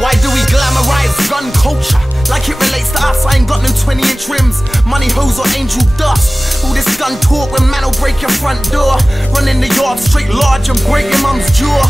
Why do we glamorize gun culture? Like it relates to us, I ain't got no 20 inch rims, money hoes or angel dust. All this gun talk when man will break your front door. Run in the yard straight large and break your mum's jaw.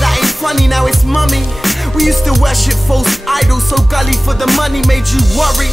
That ain't funny now, it's mummy. We used to worship false idols, so gully for the money made you worry.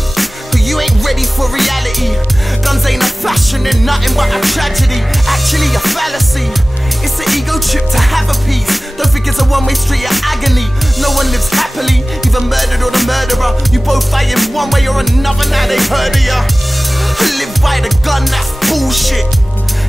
But you ain't ready for reality. Guns ain't a fashion and nothing but a tragedy. Actually, a fallacy. It's an ego trip to have a piece. Don't think it's a one way street of agony. No one lives happily, either murdered or the murderer. You both fight in one way or another, now they heard of ya. Live by the gun, that's bullshit.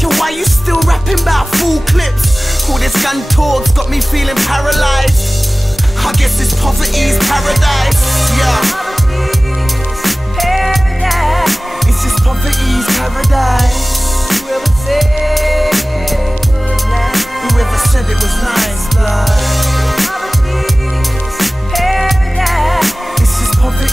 Yo, why you still rapping about full clips? All this gun talk's got me feeling paralyzed.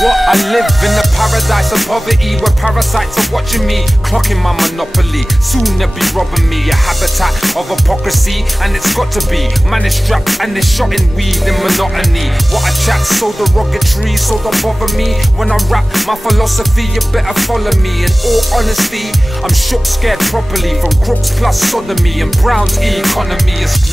What? I live in the paradise of poverty where parasites are watching me, clocking my monopoly. Soon they'll be robbing me, a habitat of hypocrisy, and it's got to be. Man is strapped and they're shot in weed and monotony. What I chat so derogatory, so don't bother me. When I rap my philosophy, you better follow me. In all honesty, I'm shook, scared properly from crooks plus sodomy and Brown's economy. It's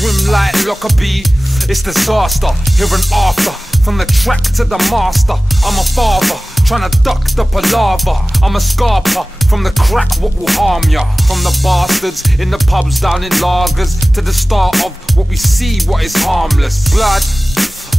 grim like Lockerbie. It's disaster, here and after. From the track to the master, I'm a father. Trying to duck the palaver. I'm a scarper. From the crack, what will harm ya? From the bastards in the pubs down in lagers to the start of what we see, what is harmless. Blood.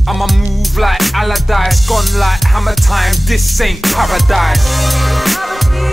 I'ma move like Allardyce, gone like hammer time. This ain't paradise.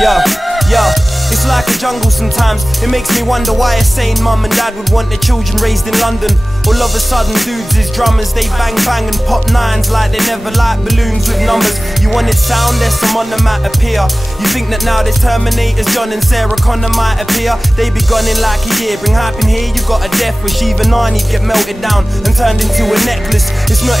Yo, yo. It's like a jungle sometimes. It makes me wonder why a sane mum and dad would want their children raised in London. All of a sudden, dudes is drummers. They bang bang and pop nines like they never like balloons with numbers. You wanted sound, there's some on the mat appear. You think that now there's Terminators, John and Sarah Connor might appear. They be gone in like a year. Bring hype in here, you got a death wish. Even Arnie get melted down and turned into a necklace. It's not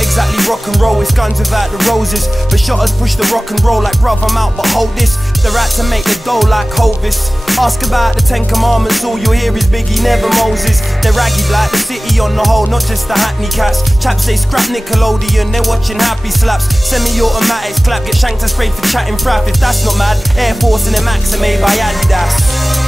exactly rock and roll, it's guns without the roses. But shotters push the rock and roll like bruv, I'm out, but hold this. The rat to make the dough like Hovis. Ask about the Ten Commandments, all you'll hear is Biggie, never Moses. They're raggy black, the city on the whole, not just the Hackney cats. Chaps say scrap Nickelodeon, they're watching happy slaps. Semi-automatics clap, get shanked and sprayed for chatting fraff. If that's not mad, Air Force and the Max made by Adidas.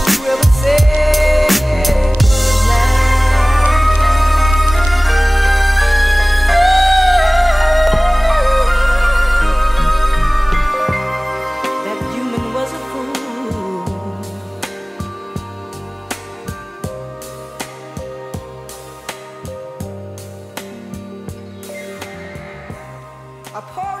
A life